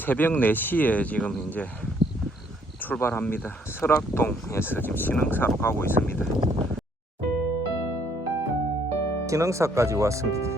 새벽 4시에 지금 이제 출발합니다. 설악동에서 지금 신흥사로 가고 있습니다. 신흥사까지 왔습니다.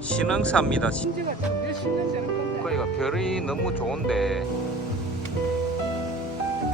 신흥사입니다. 신- 신지가 지금 몇 십 년 되는 건데 거기가 별이 너무 좋은데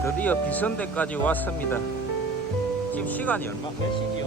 드디어 비선대까지 왔습니다. 지금 시간이 얼마 몇 시지요?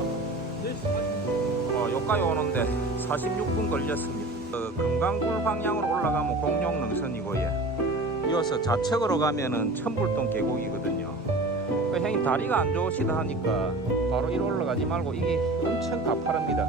어, 여기까지 오는데 46분 걸렸습니다. 어, 금강굴 방향으로 올라가면 공룡 능선이고 예. 이어서 좌측으로 가면은 천불동 계곡이거든요. 그 형님 다리가 안 좋으시다 하니까 바로 이리 올라가지 말고 이게 엄청 가파릅니다.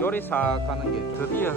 요리사 가는 게 드디어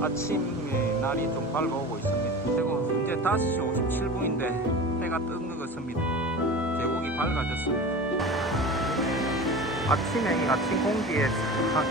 아침에 날이 좀 밝아오고 있습니다. 그리고 이제 5시 57분인데 해가 뜨는 것 같습니다. 계곡이 밝아졌습니다. 아침에 이 아침 공기의 한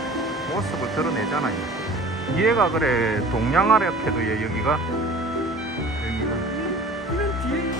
모습을 드러내잖아요. 얘가 그래 동양아래 옆에도 얘 여기가 여기가 이런 뒤에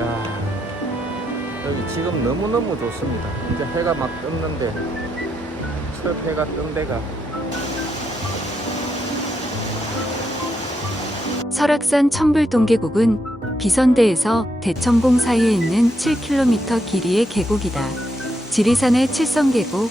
야 여기 지금 너무너무 좋습니다. 이제 해가 막 떴는데 첫 해가 뜬 데가 설악산 천불동계곡은 비선대에서 대천봉 사이에 있는 7km 길이의 계곡이다. 지리산의 칠성계곡,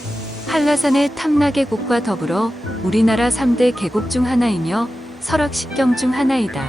한라산의 탐나계곡과 더불어 우리나라 3대 계곡 중 하나이며 설악십경 중 하나이다.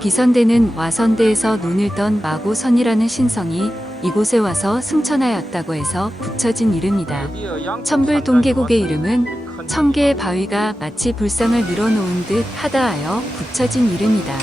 비선대는 와선대에서 논을 던 마고선이라는 신성이 이곳에 와서 승천하였다고 해서 붙여진 이름이다. 천불 동계곡의 이름은 천 개의 바위가 마치 불상을 늘어놓은 듯 하다 하여 붙여진 이름이다.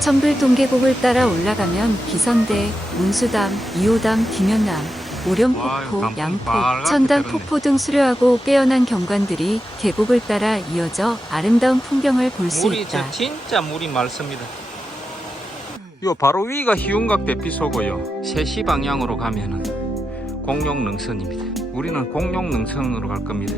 천불 동계곡을 따라 올라가면 기선대, 운수담, 이호담, 김연남, 와, 오령폭포, 이거 양포, 천당폭포 등 수려하고 빼어난 경관들이 계곡을 따라 이어져 아름다운 풍경을 볼 수 물이 있다. 저 진짜 물이 맑습니다. 요 바로 위가 희운각 대피소고요. 3시 방향으로 가면은 공룡 능선입니다. 우리는 공룡 능선으로 갈 겁니다.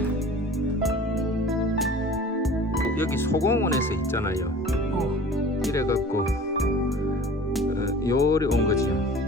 여기 소공원에서 있잖아요. 어, 이래 갖고 어, 요리 온 거지요.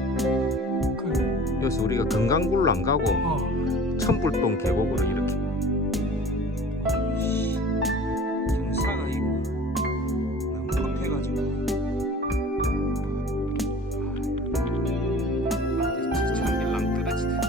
그래. 여기서 우리가 건강굴로 안 가고 어. 천불동 계곡으로 이렇게 경사가 이거 아주 참길랑 떨어지다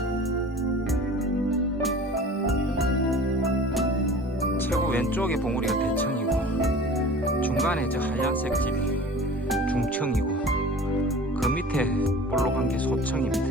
최고 왼쪽에 봉우리가 대청이고 중간에 저 하얀색 집이 중청이고 그 밑에 볼록한 게 소청입니다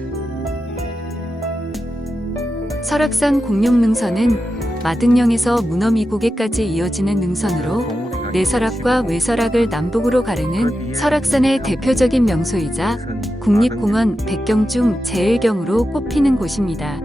설악산 공룡능선은 마등령에서 문어미고개까지 이어지는 능선으로 내설악과 외설악을 남북으로 가르는 설악산의 대표적인 명소이자 국립공원 백경 중 제일경으로 꼽히는 곳입니다.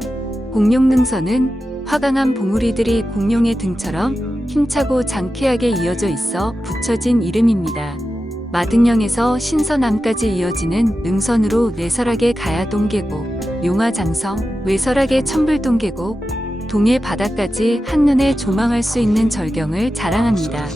공룡능선은 화강한 봉우리들이 공룡의 등처럼 힘차고 장쾌하게 이어져 있어 붙여진 이름입니다. 마등령에서 신서남까지 이어지는 능선으로 내설악의 가야동 계곡, 용화장성, 외설악의 천불동 계곡, 동해 바다까지 한눈에 조망할 수 있는 절경을 자랑합니다.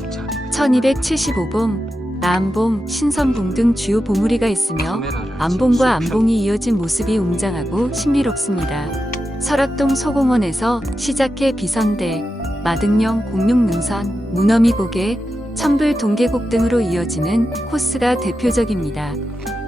1275봉, 남봉, 신선봉 등 주요 봉우리가 있으며 안봉과 안봉이 이어진 모습이 웅장하고 신비롭습니다. 설악동 소공원에서 시작해 비선대, 마등령 공룡능선, 문어미고개, 천불 동계곡 등으로 이어지는 코스가 대표적입니다.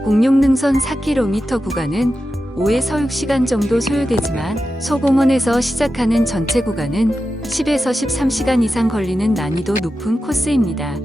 공룡능선 4km 구간은 5에 서 6시간 정도 소요되지만 소공원에서 시작하는 전체 구간은 10에서 13시간 이상 걸리는 난이도 높은 코스입니다.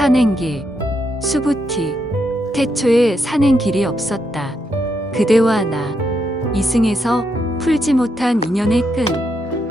산행길, 수부티, 태초에 산행길이 없었다. 그대와 나, 이승에서 풀지 못한 인연의 끈,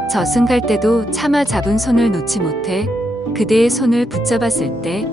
저승 갈 때도 차마 잡은 손을 놓지 못해 그대의 손을 붙잡았을 때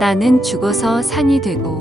나는 죽어서 산이 되고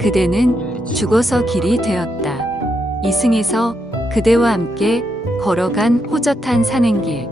그대는 죽어서 길이 되었다. 이승에서 그대와 함께 걸어간 호젓한 산행길.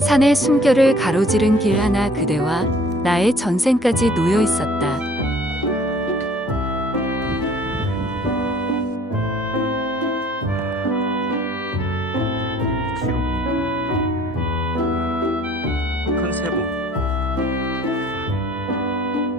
산의 숨결을 가로지른 길 하나 그대와 나의 전생까지 놓여 있었다. 큰 세봉.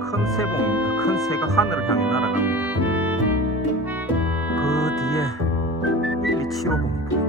큰 세봉입니다. 큰 새가 하늘을 향해 날아갑니다. 그 뒤에 1275봉이 보입니다.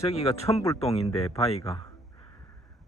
저기가 천불동인데 바위가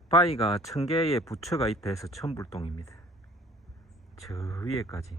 바위가 천 개의 부처가 있다 해서 천불동입니다. 저 위에까지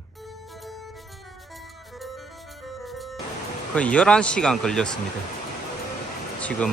거의 11시간 걸렸습니다. 지금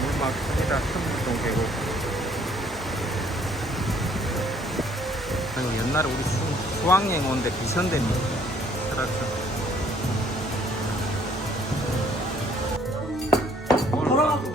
물막 큽니다. 천불동 계곡 아이고 옛날에 우리 수, 수학여행 온데 비선대입니다. 트라크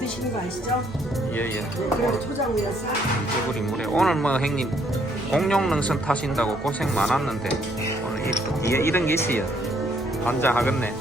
드시는 거 아시죠? 예예. 그래서 초장우야 싹. 개구리 물에 오늘 뭐 형님 공룡 능선 타신다고 고생 많았는데 오늘 이, 또 뒤에 이런 게 있어요 환장 하겠네